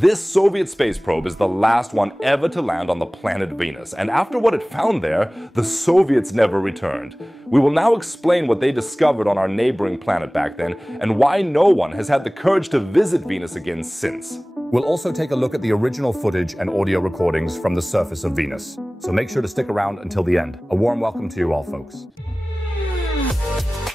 This Soviet space probe is the last one ever to land on the planet Venus, and after what it found there, the Soviets never returned. We will now explain what they discovered on our neighboring planet back then, and why no one has had the courage to visit Venus again since. We'll also take a look at the original footage and audio recordings from the surface of Venus. So make sure to stick around until the end. A warm welcome to you all, folks.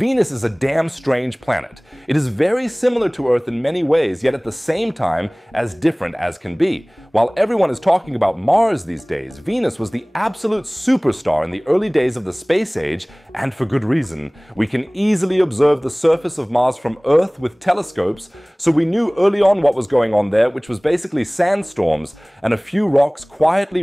Venus is a damn strange planet. It is very similar to Earth in many ways, yet at the same time as different as can be. While everyone is talking about Mars these days, Venus was the absolute superstar in the early days of the space age, and for good reason. We can easily observe the surface of Mars from Earth with telescopes, so we knew early on what was going on there, which was basically sandstorms and a few rocks quietly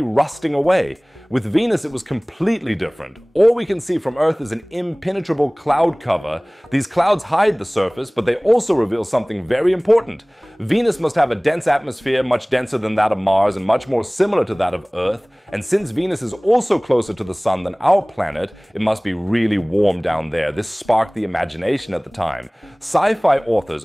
rusting away. With Venus, it was completely different. All we can see from Earth is an impenetrable cloud cover. These clouds hide the surface, but they also reveal something very important. Venus must have a dense atmosphere, much denser than that of Mars and much more similar to that of Earth. And since Venus is also closer to the Sun than our planet, it must be really warm down there. This sparked the imagination at the time. Sci fi authors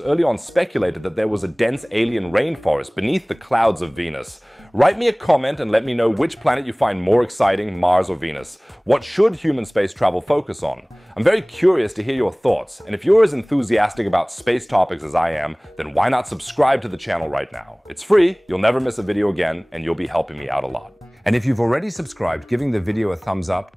early on speculated that there was a dense alien rainforest beneath the clouds of Venus. Write me a comment and let me know which planet you find more exciting, Mars or Venus. What should human space travel focus on? I'm very curious to hear your thoughts, and if you're as enthusiastic about space topics as I am, then why not subscribe to the channel right now? It's free, you'll never miss a video again, and you'll be helping me out a lot. And if you've already subscribed, giving the video a thumbs up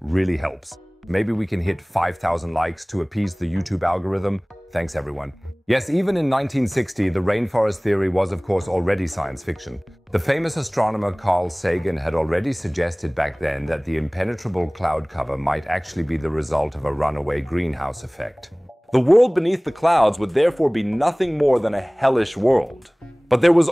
really helps. Maybe we can hit 5,000 likes to appease the YouTube algorithm. Thanks everyone. Yes, even in 1960, the rainforest theory was of course already science fiction. The famous astronomer Carl Sagan had already suggested back then that the impenetrable cloud cover might actually be the result of a runaway greenhouse effect. The world beneath the clouds would therefore be nothing more than a hellish world. But there was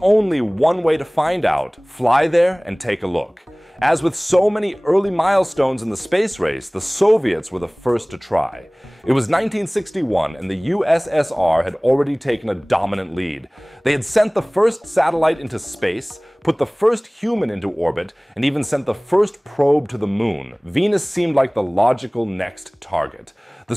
only one way to find out fly there and take a look. As with so many early milestones in the space race, the Soviets were the first to try. It was 1961 and the USSR had already taken a dominant lead. They had sent the first satellite into space, put the first human into orbit, and even sent the first probe to the moon. Venus seemed like the logical next target. The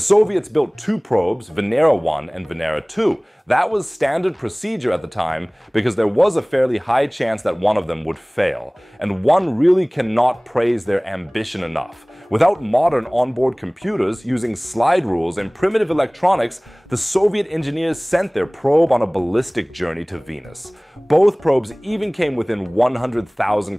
Soviets built two probes, Venera 1 and Venera 2. That was standard procedure at the time because there was a fairly high chance that one of them would fail. And one really cannot praise their ambition enough. Without modern onboard computers, using slide rules and primitive electronics, the Soviet engineers sent their probe on a ballistic journey to Venus. Both probes even came within 100,000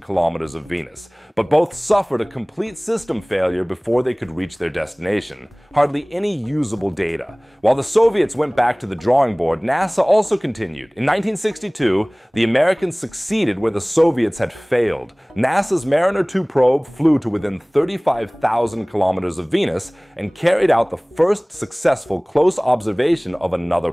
kilometers of Venus, but both suffered a complete system failure before they could reach their destination. Hardly any usable data. While the Soviets went back to the drawing board, NASA also continued. In 1962, the Americans succeeded where the Soviets had failed. NASA's Mariner 2 probe flew to within 35,000 kilometers of Venus and carried out the first successful close observation of another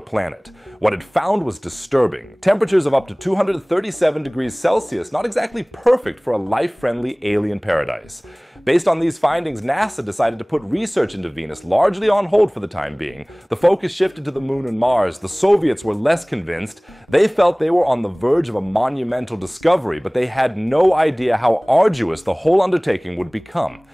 planet. What it found was disturbing. Temperatures of up to 237 degrees Celsius, not exactly perfect for a life-friendly alien paradise. Based on these findings, NASA decided to put research into Venus largely on hold for the time being. The focus shifted to the moon and Mars. The Soviets were less convinced. They felt they were on the verge of a monumental discovery, but they had no idea how arduous the whole undertaking would become.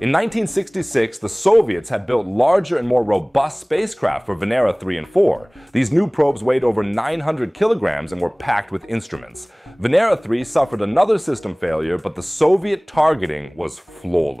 In 1966, the Soviets had built larger and more robust spacecraft for Venera 3 and 4. These new probes weighed over 900 kilograms and were packed with instruments. Venera 3 suffered another system failure, but the Soviet targeting was flawless.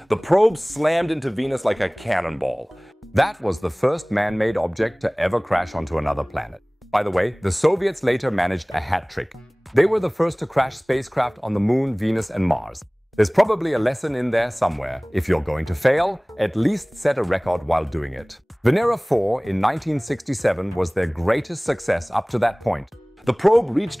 The probe slammed into Venus like a cannonball. That was the first man-made object to ever crash onto another planet. By the way, the Soviets later managed a hat trick. They were the first to crash spacecraft on the Moon, Venus and Mars. There's probably a lesson in there somewhere. If you're going to fail, at least set a record while doing it. Venera 4 in 1967 was their greatest success up to that point. The probe reached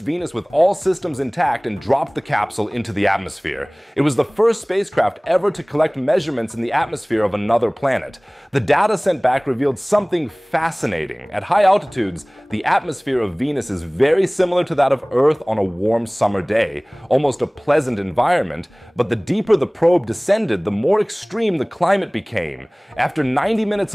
Venus with all systems intact and dropped the capsule into the atmosphere. It was the first spacecraft ever to collect measurements in the atmosphere of another planet. The data sent back revealed something fascinating. At high altitudes, the atmosphere of Venus is very similar to that of Earth on a warm summer day, almost a pleasant environment, but the deeper the probe descended, the more extreme the climate became. After 90 minutes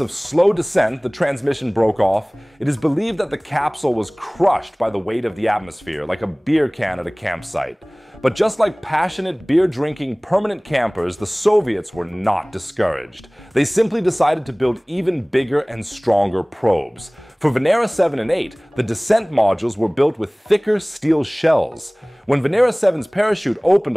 of slow descent, the transmission broke off. It is believed that the capsule was crushed by the weight of the atmosphere, like a beer can at a campsite. But just like passionate beer-drinking permanent campers, the Soviets were not discouraged. They simply decided to build even bigger and stronger probes. For Venera 7 and 8, the descent modules were built with thicker steel shells. When Venera 7's parachute opened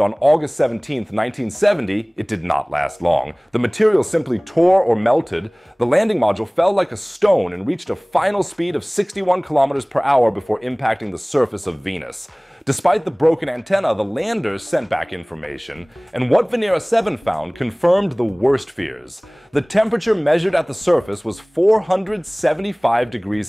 on August 17, 1970, it did not last long. The material simply tore or melted. The landing module fell like a stone and reached a final speed of 61 kilometers per hour before impacting the surface of Venus. Despite the broken antenna, the landers sent back information, and what Venera 7 found confirmed the worst fears. The temperature measured at the surface was 475 degrees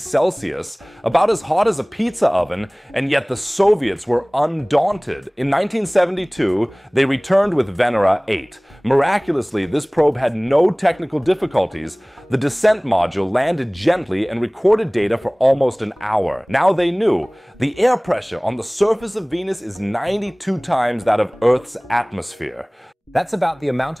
Celsius, about as hot as a pizza oven, and yet the Soviets were undaunted. In 1972, they returned with Venera 8. Miraculously, this probe had no technical difficulties. The descent module landed gently and recorded data for almost an hour. Now they knew the air pressure on the surface of Venus is 92 times that of Earth's atmosphere. That's about the amount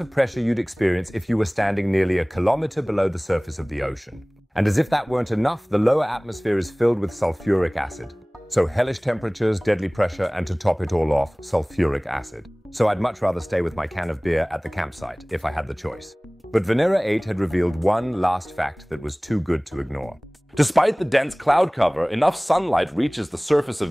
of pressure you'd experience if you were standing nearly a kilometer below the surface of the ocean. And as if that weren't enough, the lower atmosphere is filled with sulfuric acid. So hellish temperatures, deadly pressure, and to top it all off, sulfuric acid. So I'd much rather stay with my can of beer at the campsite, if I had the choice. But Venera 8 had revealed one last fact that was too good to ignore. Despite the dense cloud cover, enough sunlight reaches the surface of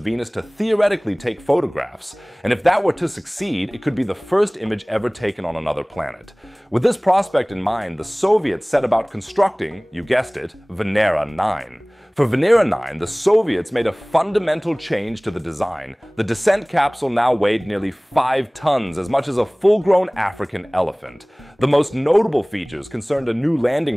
Venus to theoretically take photographs, and if that were to succeed, it could be the first image ever taken on another planet. With this prospect in mind, the Soviets set about constructing, you guessed it, Venera 9. For Venera 9, the Soviets made a fundamental change to the design. The descent capsule now weighed nearly 5 tons, as much as a full-grown African elephant. The most notable features concerned a new landing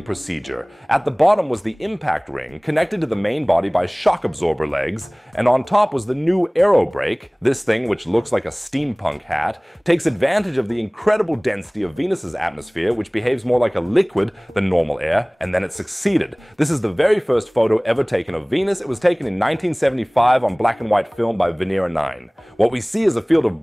procedure. At the bottom was the impact ring, connected to the main body by shock absorber legs, and on top was the new aerobrake. This thing, which looks like a steampunk hat, takes advantage of the incredible density of Venus's atmosphere, which behaves more like a liquid than normal air, and then it succeeded. This is the very first photo ever taken of Venus. It was taken in 1975 on black and white film by Venera 9. What we see is a field of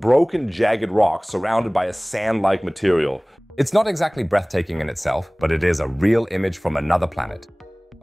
broken, jagged rocks surrounded by a sand-like material. It's not exactly breathtaking in itself, but it is a real image from another planet.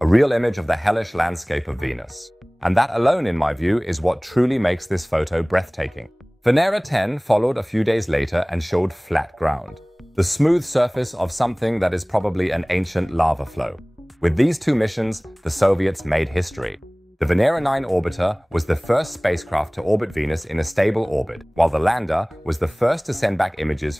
A real image of the hellish landscape of Venus. And that alone, in my view, is what truly makes this photo breathtaking. Venera 10 followed a few days later and showed flat ground. The smooth surface of something that is probably an ancient lava flow. With these two missions, the Soviets made history. The Venera 9 orbiter was the first spacecraft to orbit Venus in a stable orbit, while the lander was the first to send back images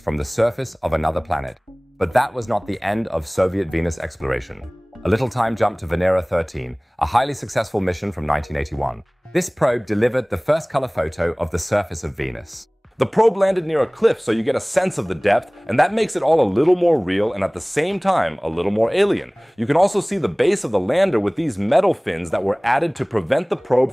from the surface of another planet. But that was not the end of Soviet Venus exploration. A little time jump to Venera 13, a highly successful mission from 1981. This probe delivered the first color photo of the surface of Venus. The probe landed near a cliff so you get a sense of the depth, and that makes it all a little more real and at the same time a little more alien. You can also see the base of the lander with these metal fins that were added to prevent the probe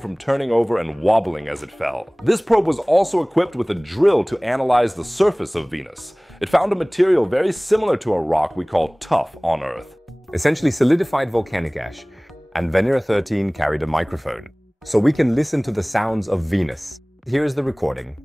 from turning over and wobbling as it fell. This probe was also equipped with a drill to analyze the surface of Venus. It found a material very similar to a rock we call tuff on Earth. Essentially solidified volcanic ash, and Venera 13 carried a microphone. So we can listen to the sounds of Venus. Here is the recording.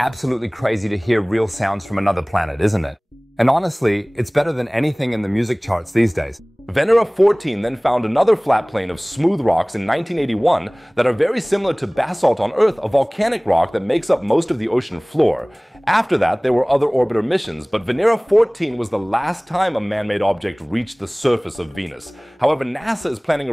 Absolutely crazy to hear real sounds from another planet, isn't it? And honestly, it's better than anything in the music charts these days. Venera 14 then found another flat plane of smooth rocks in 1981 that are very similar to basalt on Earth, a volcanic rock that makes up most of the ocean floor. After that, there were other orbiter missions, but Venera 14 was the last time a man-made object reached the surface of Venus. However, NASA is planning a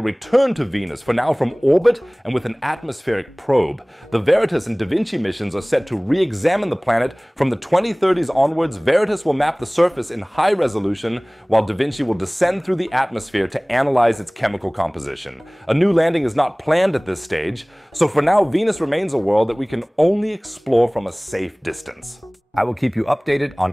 return to Venus, for now from orbit and with an atmospheric probe. The Veritas and Da Vinci missions are set to re-examine the planet. From the 2030s onwards, Veritas will map the surface in high resolution, while Da Vinci will descend through the atmosphere to analyze its chemical composition. A new landing is not planned at this stage, so for now Venus remains a world that we can only explore from a safe distance. I will keep you updated on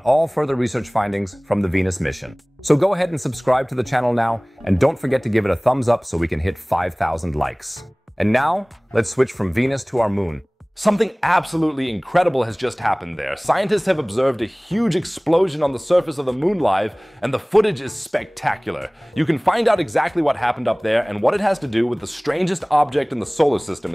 all further research findings from the Venus mission. So go ahead and subscribe to the channel now, and don't forget to give it a thumbs up so we can hit 5,000 likes. And now, let's switch from Venus to our moon. Something absolutely incredible has just happened there. Scientists have observed a huge explosion on the surface of the moon live, and the footage is spectacular. You can find out exactly what happened up there and what it has to do with the strangest object in the solar system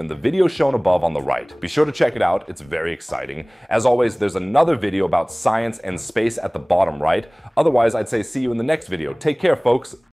in the video shown above on the right. Be sure to check it out, it's very exciting. As always, there's another video about science and space at the bottom right. Otherwise, I'd say see you in the next video. Take care, folks.